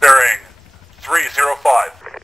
Bearing 305.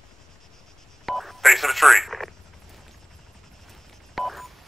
Base of the tree.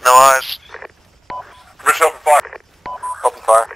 No eyes. Permission open fire. Open fire.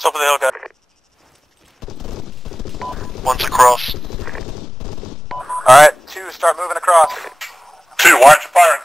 Top of the hill, guy. One's across. Alright, two, start moving across. Two, why aren't you firing?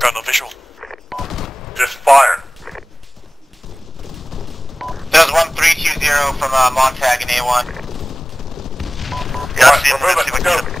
Got no visual. Just fire. There's one three two zero from uh, Montag and A1. Yeah, I Alright, see him. we're Let's see moving, if I let's can go.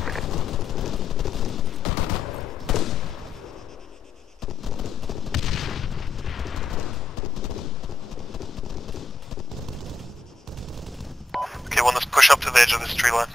Okay, well, let's push up to the edge of this tree line.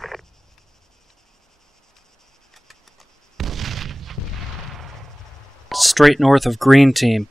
Straight north of green team.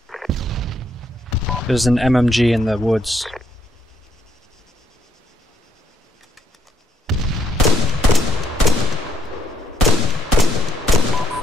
There's an MMG in the woods.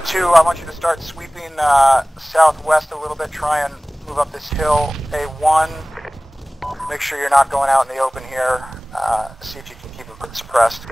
Two, I want you to start sweeping uh, southwest a little bit. Try and move up this hill. A1, make sure you're not going out in the open here. Uh, see if you can keep them suppressed.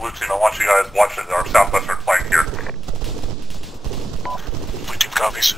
Blue team, I want you guys watching our southwestern flank here. Blue team copies.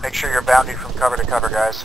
Make sure you're bounding from cover to cover, guys.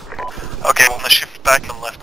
Okay, well, let's shift back and left.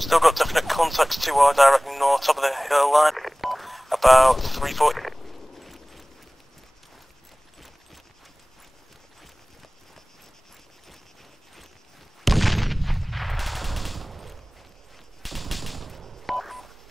Still got definite contacts to our direct north, top of the hill line. About 340.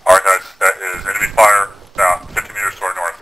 Alright guys, that is enemy fire about 50 meters to our north.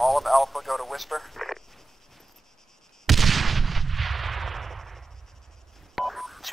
All of Alpha go to Whisper.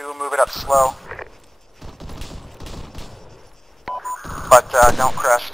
Two, move it up slow. But uh, don't crest.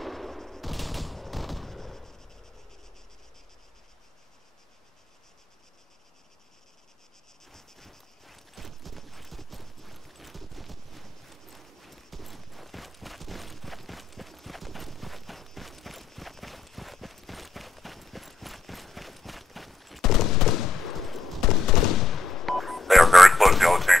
They are very close, yellow team.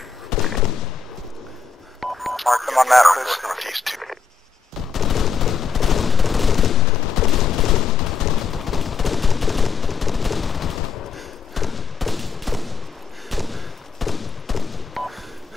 Mark them on map, please. Northeast two.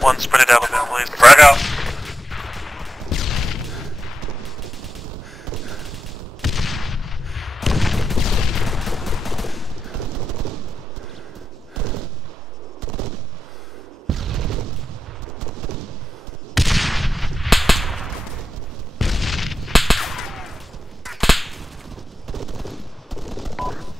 One spread it out a bit, please. Frag out.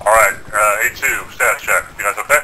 Alright, uh, A2, status check. You guys okay?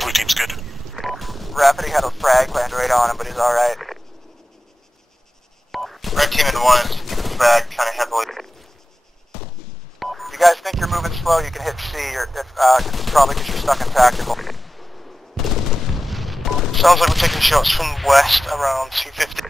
Blue team's good. Rafferty had a frag land right on him, but he's alright. Red team in one is frag kind of heavily. If you guys think you're moving slow, you can hit C. You're, if, uh, it's probably because you're stuck in tactical. Sounds like we're taking shots from west around 250.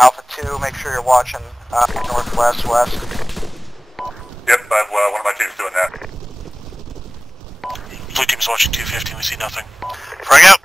Alpha 2, make sure you're watching uh, northwest, west. Yep, I have, uh, one of my teams doing that. Blue team's watching 250, we see nothing. Frag out!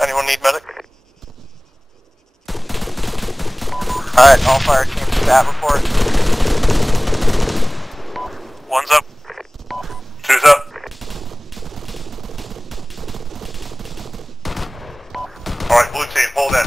Anyone need medic? Alright, all fire teams, stat report. One's up. Two's up. Alright, blue team, hold in.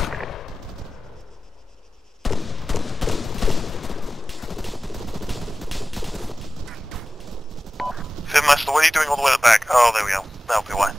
Finmaster, what are you doing all the way to the back? Oh, there we go. That'll be why.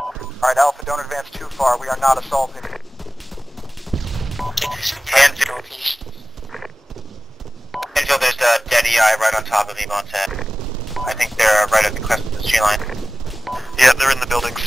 Alright, Alpha, don't advance too far. We are not assaulting. Ten zero east. Until there's a dead EI right on top of E Montag. I think they're right at the crest of the tree line. Yeah, they're in the buildings.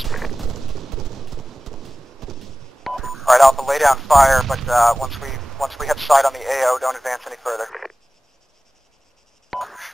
Alright, Alpha, lay down fire, but uh, once we once we hit sight on the AO, don't advance any further.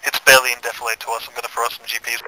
It's barely in defilade to us. I'm gonna throw some GPs.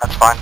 That's fine.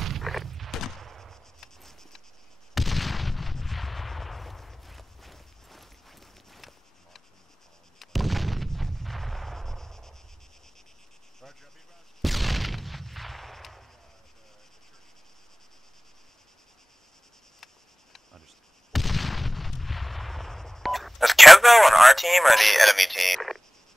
Kevbo on our team or the enemy team?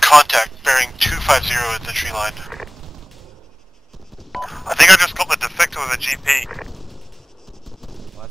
Contact bearing 250 at the tree line. I think I just got the defector with a GP. What?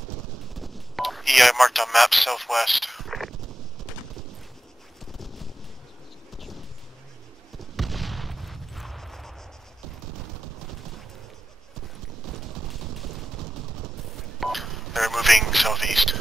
EI marked on map southwest. They're moving southeast.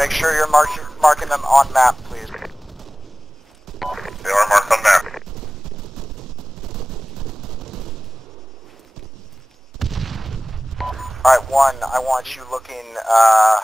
Make sure you're marking marking them on map, please. They are marked on map. Alright, one, I want you looking, uh...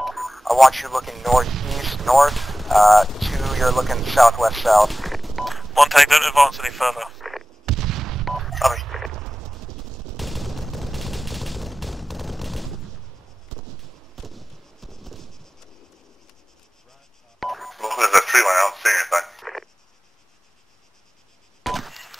I want you looking northeast, north. Uh, two, you're looking southwest, south. One take, don't advance any further. Copy. Look, there's a tree line. I don't see anything.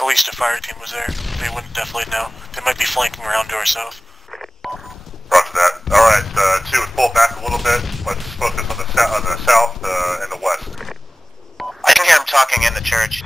At least a fire team was there. They wouldn't defilade now. They might be flanking around to our south. Roger that. All right, uh, two, pull back a little bit. Let's focus on the, on the south uh, and the west. I can hear him talking in the church.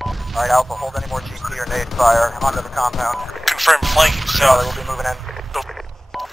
Alright, Alpha, hold any more GP or nade fire onto the compound. Confirm flanking Charlie south. will be moving in.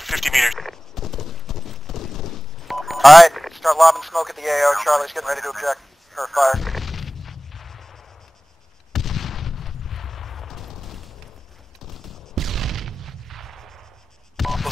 50 meters. Alright, start lobbing smoke at the AO. Charlie's getting ready to object, or fire.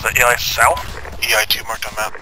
Was EI south? EI2 marked on map.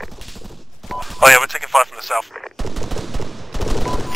Oh yeah, we're taking fire from the south.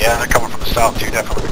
Yeah, they're coming from the south too, definitely.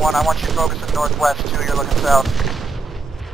One, I want you focusing northwest. Two, you're looking south.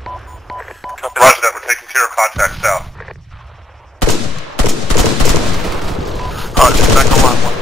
Roger that. We're taking care of contact south. Oh, just back on line one.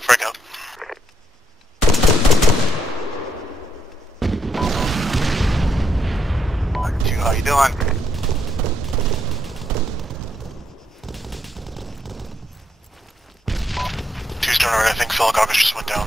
Freak out. Two, how you doing? Two's doing alright, I think Phil Goggins just went down.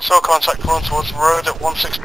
So contact pulling towards the road at 160.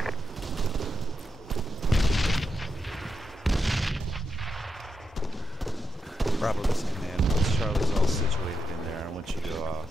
Bravo, this is command. Once Charlie's all situated in there, I want you to uh,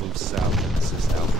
move south and assist Alpha.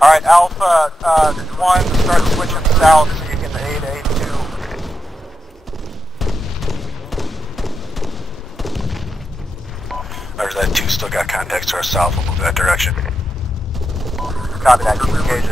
Alright, Alpha, uh, one, start switching south so you can aid A2. Two still got contacts to our south, we'll move that direction. Copy that, keep engaging.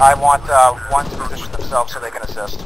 I want, uh, one to position themselves so they can assist.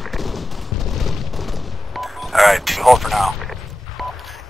Alright, hold for now.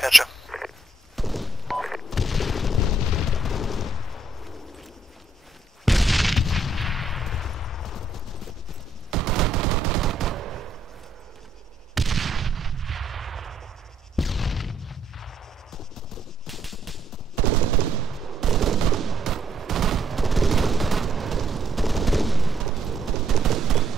Gotcha.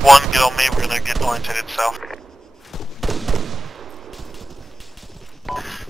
One, get on me, orientated south.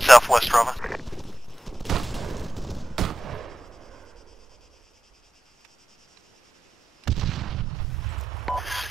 Southwest, Robin.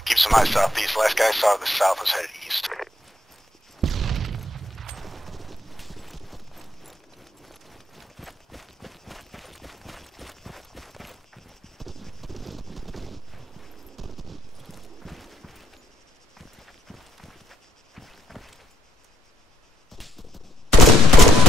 Keep some eyes southeast. Last guy saw the south was headed east.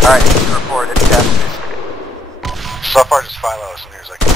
Alright, you report any casualties. So far, just as near as I can.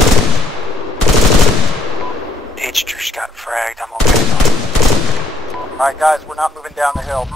H just got fragged, I'm okay. Alright guys, we're not moving down the hill.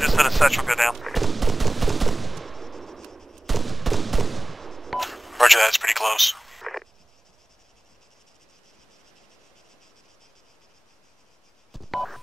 Just had a satchel go down. Roger that, it's pretty close.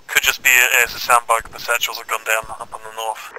Could just be a, it's a sound bug, the satchels have gone down up on the north.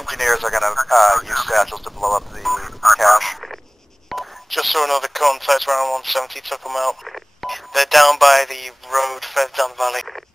Engineers are gonna uh, use satchels to blow up the cache. Just so another contacts around 170 took them out. They're down by the road further down the valley.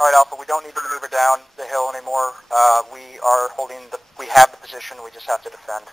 Alright Alpha, we don't need to maneuver down the hill anymore. Uh, we are holding the, we have the position, we just have to defend.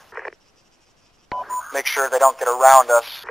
Make sure they don't get around us.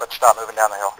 Let's stop moving down the hill.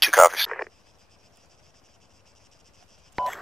Two copies.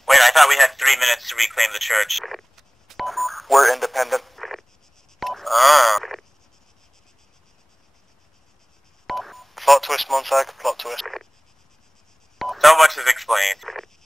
Wait, I thought we had three minutes to reclaim the church. We're independent. Ah. Plot twist, Montag, plot twist. So much is explained.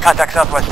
Contact southwest.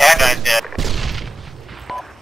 And guy's dead.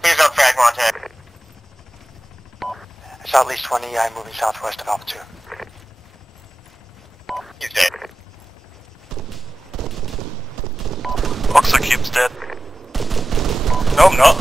Please don't frag Montag. I saw at least 20 EI moving southwest of Alpha 2. He's dead. Oxocube's dead. No, no.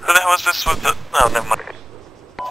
Who the hell is this with the... Oh, never mind.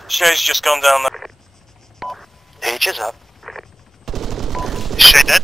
Shay's just gone down there. H is up. Is Shay dead?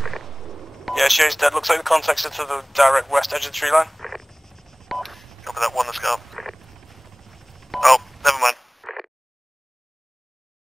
Yeah, Shay's dead. Looks like the contacts are to the direct west edge of the tree line. Over that one that's got... Oh, never mind.